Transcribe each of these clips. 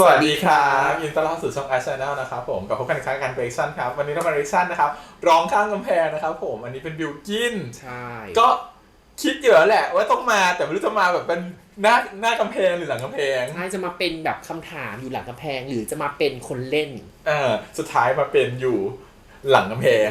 สวัสดีครับยินดีต้อนรับสู่ช่อง i Channel นะครับผมกับพบกันอีกครั้งการเบรกชั่นครับวันนี้เรามาเบรกชั่นนะครับร้องข้างกำแพงนะครับผมอันนี้เป็นบิวกินใช่ก็คิดอยู่แล้วแหละว่าต้องมาแต่ไม่รู้จะมาแบบเป็นหน้าหน้ากำแพงหรือหลังกำแพงใช่จะมาเป็นแบบคำถามอยู่หลังกำแพงหรือจะมาเป็นคนเล่นเออสุดท้ายมาเป็นอยู่หลังกำแพง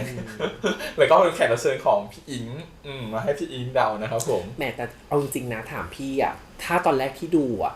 แล้วก็เป็นแขกรับเชิญของพี่อิงอืมมาให้พี่อิงเดานะครับผมแหมแต่เอาจริงๆนะถามพี่อะถ้าตอนแรกที่ดูอะ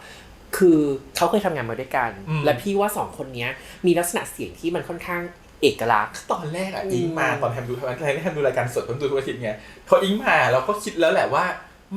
คือเขาเคยทำงานมาด้วยกันและพี่ว่าสองคนเนี้ย มีลักษณะเสียงที่มันค่อนข้างเอกลักษณ์ ตอนแรกอะอืมอิงมาตอนแฮมดูตอนแรกที่แฮมดูรายการสดผมดูทุกอาทิตย์ไงพออิงมาเราก็คิดแล้วแหละว่า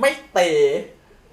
ไม่เตะ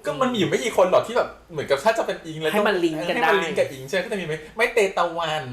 ก็มันมีอยู่ไม่กี่คนหรอกที่แบบเหมือนกับถ้าจะเป็นอิงแล้วให้มันลิงก์กันให้ได้มันลิงก์กับอิงใช่ไหมก็จะมีไหมไม่เตตะวัน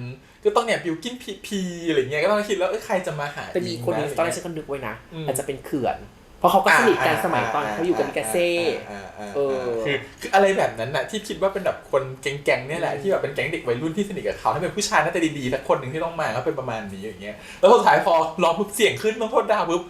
ก็ต้องเนี่ยบิวกินพีพีอะไรเงี้ยก็ต้องคิดแล้วเอ้ยใครจะมาหาแต่มีคนหนึงงะตอนแรกไรฉันก็นึกไว้นะอืม อาจจะเป็นเขื่อน เพราะเขาก็สนิทกันสมัยตอนเขาอยู่กับมิกาเซ่อ่าอ่าเออคือคืออะไรแบบนั้นน่ะที่คิดว่าเป็นแบบคนแก๊งๆเนี่ยแหละที่แบบเป็นแก๊งเด็กวัยรุ่นที่สนิทกับเขาถ้าเป็นผู้ชายน่าจะดีๆสักคนหนึ่งที่ต้องมาก็เป็นประมาณนี้อย่างเงี้ยแล้วสุดท้ายพอร้องปุ๊บเสียงขึ้นต้องโทษดาวปุ๊บ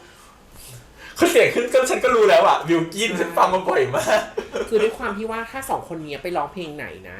เขาเสียงขึ้นก็ฉันก็รู้แล้วอะวิวกินฉันฟังมาบ่อยมาก คือด้วยความที่ว่าถ้าสองคนเนี้ยไปร้องเพลงไหนนะ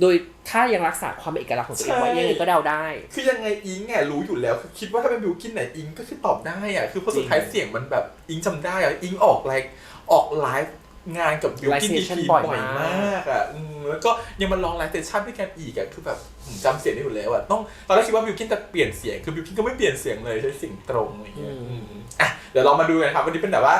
โดยถ้ายังรักษาความเป็นเอกลักษณ์ของตัวเองไว้ใช่ยังไงก็เดาได้ คือยังไงอิงอะรู้อยู่แล้วคือคิดว่าถ้าเป็นบิวกินไหนอิงก็คือตอบได้อะคือเพราะสุดท้ายเสียงมันแบบอิงจำได้อะอิงออกไลฟ์ออกไลฟ์งานกับบิวกิน Live ที session ทีบ่อยบ่อยมากมากอะอืมแล้วก็ยังมาลองไลฟ์เซสชั่นด้วยกันอีกอะคือแบบผมจำเสียงได้อยู่แล้วอะต้องตอนแรกคิดว่าบิวกินจะเปลี่ยนเสียงคือบิวกินก็ไม่เปลี่ยนเสียงเลยใช้เสียงตรงอะไรอย่างเงี้ยอืมอะเดี๋ยวเรามาดูกันครับวันนี้เป็นแบบว่า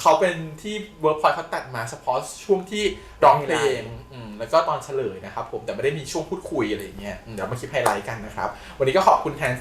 เขาเป็นที่เวิร์กพอยเขาตัดมาเฉพาะช่วงที่ร้องเพลงอืม แล้วก็ตอนเฉลยนะครับผมแต่ไม่ได้มีช่วงพูดคุยอะไรอย่างเงี้ยอืมเดี๋ยวมาคลิปไฮไลท์กันนะครับ วันนี้ก็ขอบคุณแทน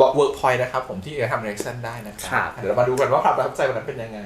บอกเวิร์กพอยนะครับผมที่จะทำเรีแอคชั่นได้นะคครัรับบเดี๋ยวเรามาดูกันว่าความประทับใจวันนั้นเป็นยังไง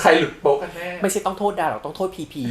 ใครหลุดโป๊ะกันแน่ไม่ใช่ต้องโทษดาวหรอกต้องโทษพีพี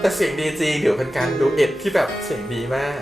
แต่เสียงดีจริงเดี๋ยวเป็นการดูเอ็ดที่แบบเสียงดีมาก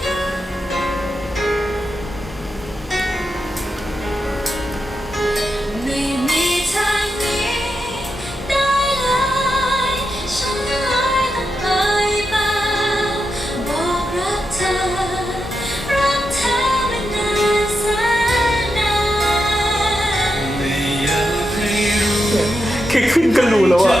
คือขึ้นก็รู้แล้วอะ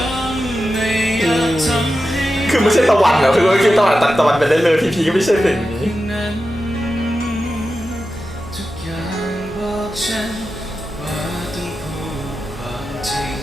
ไม่อยากทำให้คือไม่ใช่ตะวันแล้วคือว่าคือตะวันตัดตะวันไปได้เลยพีพีก็ไม่ใช่เพลงนี้นั้นทุกอย่างบอกฉันว่าต้องพูดความจริง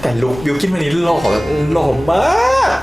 แต่ลุคบิวกินวันนี้หล่อแบบหล่อมาก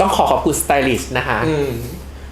ต้องขอขอบคุณสไตลิสต์นะคะอืม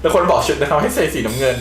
แล้วคนบอกชุดนะครับให้ใส่สีน้ำเงิน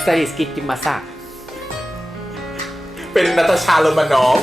สไตลิสต์กิตติมศักดิ์ เป็นนาตาชาโรมานอฟ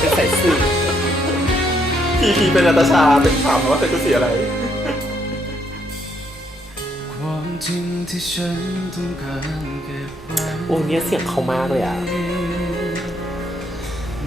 เป็นใส่สื่อพีพีเป็นนาตาชาเป็นถามว่าใส่ชุดสีอะไร ความจริงที่ฉันต้องการเก็บไว้โอ้เนี่ยเสียงเขามากเลยอะ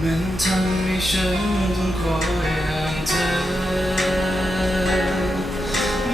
มันทำให้ฉันต้องคอยห่างเธอ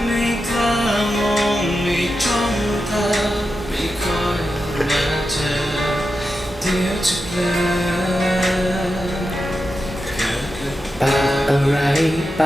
ไม่กล้ามองไม่จ้องตาไม่คอยมาเจอเดี๋ยวจะเพลินเกิดกับปาอะไรไป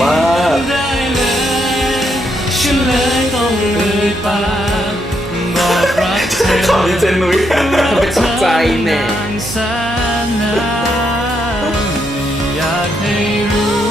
มากฉันเลยต้องเอ่ยปากบอกรักเธอขำดีเจนนุ้ยทำเป็นตกใจแน่อยากให้รู้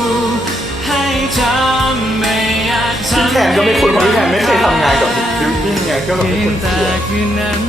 ให้จำไม่อยากพี่ทำแทนก็ไม่คุ้นเพราะพี่แทนไม่เคยทำงานกับบิวกิ้นไงก็แบบเพีเป็นคนยงแต่เขียนคืนนั้น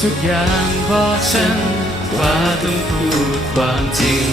ทุกอย่างบอกฉันว่าต้องพูดความจริง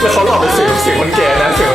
แล้วเขาหลอกเป็นเสียงเสียงคนแก่นะเสียง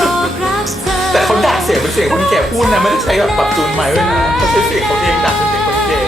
บอกรักเธอแต่เขาดัดเสียงเป็นเสียงคนแก่พูดนะไม่ได้ใช้แบบปรับจูนไม้ด้วยนะเขาใช้เสียงเขาเองดัดเป็นเสียงคนแก่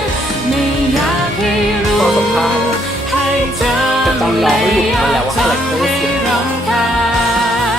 ไม่อยากให้รู้ตอนสัมภาษณ์ให้เธอแต่ตอนร้องไม่หลุดมาแล้วว่าคาแรคเตอร์เสียงรำคา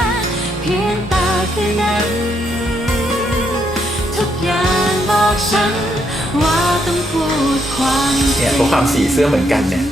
ญเพียงตาคืนนั้นทุกอย่างบอกฉันว่าต้องพูดความจริ เนี่ยงเพราะความสีเสื้อเหมือนกันเนี่ย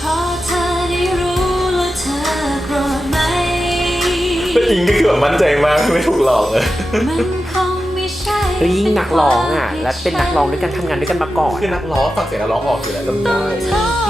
พอเธอได้รู้แล้วเธอโกรธไหมแล้วอิงก็คือแบบมั่นใจมากไม่ถูกหลอกเลยมันคงไม่ใช่แล้วยิ่งนักร้องอะ และเป็นนักร้องด้วยกันทำงานด้วยกันมาก่อนคือนักร้องฟังเสียงนักร้องออกอยู่แล้วจำได้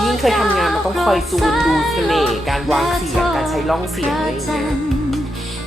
ยิ่งเคยทำงานมันต้องคอยจูนดูเสน่ห์การวางเสียงการใช้ร่องเสียงอะไรอย่างเงี้ย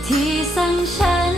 ที่สั่งฉัน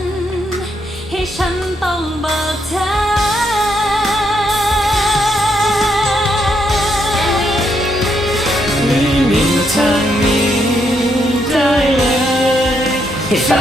ให้ฉันต้องบอกเธอ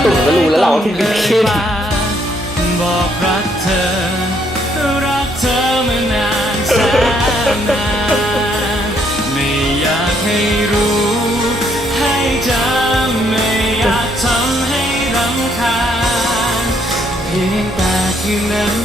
ตุ่มก็รู้แล้วเราว่าพี่บิ๊กคิดบอกรักเธอ รักเธอมานานแสนนานไม่อยากให้รู้ ให้จำไม่อยากทำให้รำคาญเพียงแต่คืนนั้น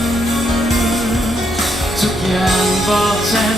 ทุกอย่างบอกฉัน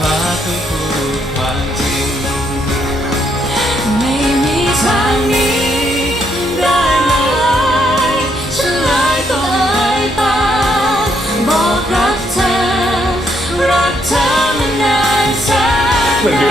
ว่าต้องพูดความจริง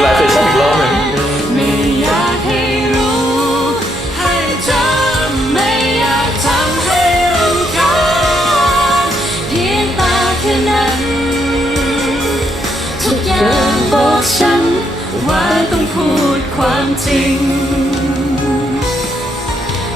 ไลฟ์เซสชั่นอีกรอบหนึ่งไม่อยากให้รู้ให้จำไม่อยากทำให้รำคาญเพียงตาแค่นั้น ทุกอย่างบอกฉัน ว่าต้องพูดความจริง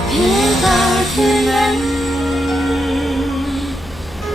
เพียงตาแค่นั้น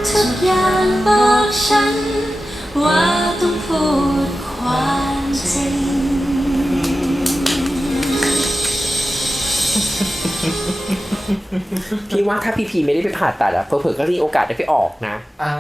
ทุกอย่างบอกฉันว่า พี่ว่าถ้าพีพีไม่ได้ไปผ่าตัดอะเผื่อๆก็มีโอกาสได้ไปออกนะ อ่า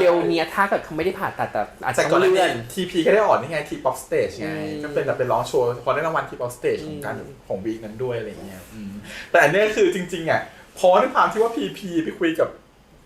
เร็วๆเนี้ยถ้าเกิดเขาไม่ได้ผ่าตัดแต่อาจจะแต่ก่ต้ออนงหน้าเลื่นี้อน ทีพีก็ได้ออกนี่ไงทีป๊อปสเตจไงอืมก็เป็นแบบเป็นร้องโชว์พอได้รางวัลทีป๊อปสเตจของการอืมของวีคนั้นด้วยอะไรเงี้ยอืมแต่อันเนี้ยคือจริง ๆอะเพราะด้วยความที่ว่าพีพีไปคุยกับ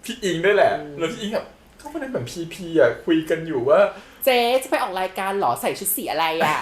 พี่อิงด้วยแหละแล้วพี่อิงแบบก็วันนั้นเหมือนพีพีอะคุยกันอยู่ว่า เจ๊จะไปออกรายการเหรอใส่ชุดสีอะไรอะ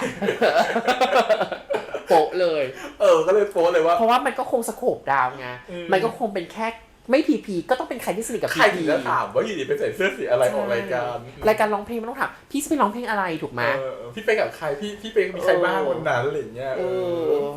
โปะเลย เออ ก็เลยโพสต์เลยว่า เพราะว่ามันก็คงสโคปดาวไง อืม มันก็คงเป็นแค่ไม่พีพีก็ต้องเป็นใครที่สนิทกับใคพีรถึพี งจะถามว่าอยู่ดีไปใส่เสื้อสีอะไรออกรายการรายการร้องเพลงมันต้องถามพี่จะไปร้องเพลงอะไรถูกไหม เออพี่ไปกับใครพี่พี่ไปมีใครบ้างเออ วันนั้นอะไรเงี้ยเอเอออ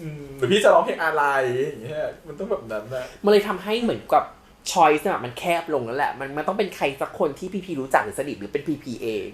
อืมหรือพี่จะร้องเพลงอะไรอย่างเงี้ยมันต้องแบบนั้นนะ มันเลยทำให้เหมือนกับชอยส์อะมันแคบลงแล้วแหละ มันมันต้องเป็นใครสักคนที่พีพีรู้จักหรือสนิทหรือเป็นพีพีเอง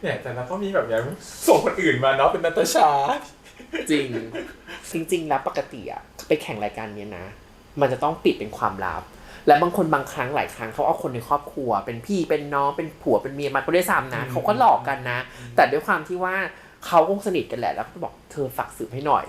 เนี่ยแต่เราก็มีแบบอย่างส่งคนอื่นมาเนาะเป็นนาตาชา จริง จริงๆแล้วปกติอะไปแข่งรายการเนี้ยนะ มันจะต้องปิดเป็นความลับ และบางคนบางครั้งหลายครั้งเขาเอาคนในครอบครัว เป็นพี่เป็นน้องเป็นผัวเป็นเมียมาก็ได้ซ้ำนะอืมเขาก็หลอกกันนะ แต่ด้วยความที่ว่าเขาคงสนิทกันแหละแล้วก็บอกเธอฝากสืบให้หน่อย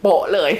โปะเลย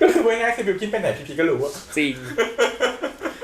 ก็คือว่าง่ายๆคือบิวกินไปไหนพี่พีก็รู้ว่าจริง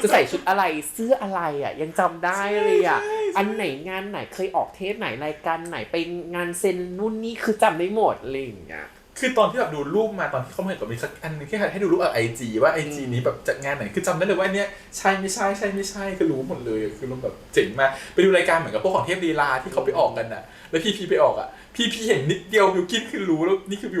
จะใส่ชุดอะไรเสื้ออะไรอะ ยังจำได้เลยอะ อันไหนงานไหนเคยออกเทปไหนรายการไหนไปงานเซ็นนู่นนี่คือจำได้หมดอะไรอย่างเงี้ย คือตอนที่แบบดูรูปมาตอนที่เขาเหมือนกับมีสักอันนึงที่ให้ดูรูปไอจีว่าไอจีนี้แบบจัดงานไหนคือจำได้เลยว่าอันเนี้ยใช่ไม่ใช่ใช่ไม่ใช่คือรู้หมดเลยคือรู้แบบเจ๋งมากไปดูรายการเหมือนกับพวกของเทพลีลาที่เขาไปออกกันน่ะ แล้วพี่พีไปออกอะ พี่พีเห็นนิดเดียวบิวกินคือรู้แล้วนี่คือบิ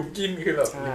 วกินคือแบบใช่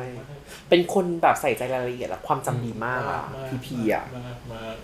เป็นคนแบบใส่ใจรายละเอียดและความจำดีมากอะพีพีอะมากมาก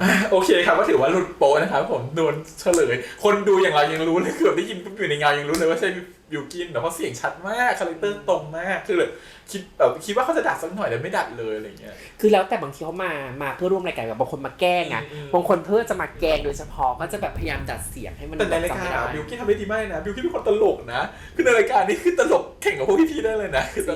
อะโอเคครับก็ถือว่าหลุดโป๊ะนะครับผมโดนเฉลย คนดูอย่างเรายังรู้เลยคือแบบได้ยินปุ๊บอยู่ในเงายังรู้เลยว่าใช่ บิวกินแต่เพราะเสียงชัดมากคาแรคเตอร์ตรงมากคือแบบคิดแบบคิดว่าเขาจะดัดสักหน่อยแต่ไม่ดัดเลยอะไรเงี้ยคือแล้วแต่บางทีเขามามาเพื่อร่วมรายการกับบางคนมาแกล้งอะอืมอืมบางคนเพื่อจะมาแกล้งโดยเฉพาะก็จะแบบพยายามดัดเสียงให้มันแต่ในรายการจำไม่ได้อะบิวกิ้นทำได้ดีมากเลยนะบิวกิ้นเป็นคนตลกนะคือในรายการนี้คือตลกแข่งกับพวกพี่ๆได้เลยนะคือต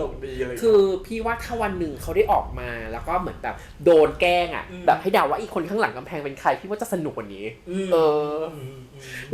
ลกดีอะไรคือพี่ว่าถ้าวันหนึ่งเขาได้ออกมาแล้วก็เหมือนแบบโดนแกล้งอะอืมแบบให้เดาว่าอีกคนข้างหลังกำแพงเป็นใครพี่ว่าจะสนุกกว่านี้มเออมอืม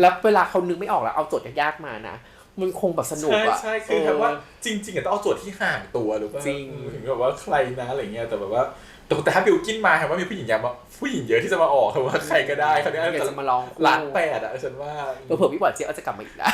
แล้วเวลาเขานึกไม่ออกแล้วเอาโจทย์ยากๆมานะ มันคงแบบสนุกใช่อะใช่คือแบบว่าจริงๆอะต้องเอาโจทย์ที่ห่างตัวหรือว่าจริง ถึงแบบว่าใครนะอะไรเงี้ยแต่แบบว่าแต่แต่ถ้าบิวกิ้นมาเห็นว่ามีผู้หญิงเยอะมาผู้หญิงเยอะที่จะมาออกแต่ว่าใครก็ได้เขาเนี่ยอยากจะมาลองคู่ล้านแปดอะฉันว่าเผื่อๆพี่บอดเจี๊ยบอาจจะกลับมาอีกนะ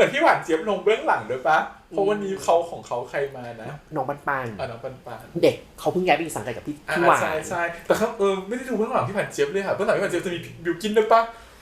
มมือนพี่หวานเจี๊ยบลงเบื้องหลังด้วยปะเพราะวันนี้เขาของเขาใครมานะน้องปันปันอะน้องปันปันเด็กเขาเพิ่งย้ายไปอีกสังกัดกับพี่อ่าพี่หวานใช่ใช่แต่เขาเออไม่ได้ดูเบื้องหลังพี่หวานเจี๊ยบเลยค่ะเบื้องหลังพี่หวานเจี๊ยบจะมีบิวกินด้วยปะ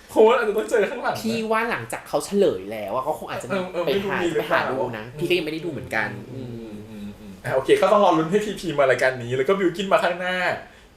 เพราะว่าอาจจะต้องเจอข้างหลังนะ พี่ว่าหลังจากเขาเฉลยแล้วว่าก็คงอาจจะเออเออไปไม่รู้หามีหรือไปหาเปล่า ดูนะ พี่ก็ยังไม่ได้ดูเหมือนกัน อืมอืมอืมอะโอเค ก็ต้องรอลุ้นให้พีพีมารายการนี้ แล้วก็บิวกินมาข้างหน้า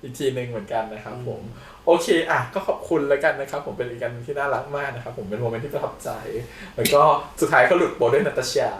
อีกทีหนึ่งเหมือนกันนะครับผม โอเคอะก็ขอบคุณแล้วกันนะครับ ผมเป็นอีกการที่น่ารักมากนะครับ ผมเป็นโมเมนต์ที่ประทับใจ แล้วก็สุดท้ายก็หลุดโบด้วยนาตาชา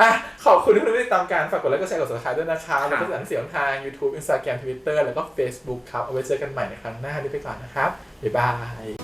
อะขอบคุณที่ติดตามการฝากกดไลค์กดแชร์กดติดตามด้วยนะคะแล้วก็สังเสียงทาง YouTube Instagram Twitter แล้วก็ Facebook ครับ เอาไว้เจอกันใหม่ในครั้งหน้านี้ไปก่อนนะครับ บ๊ายบาย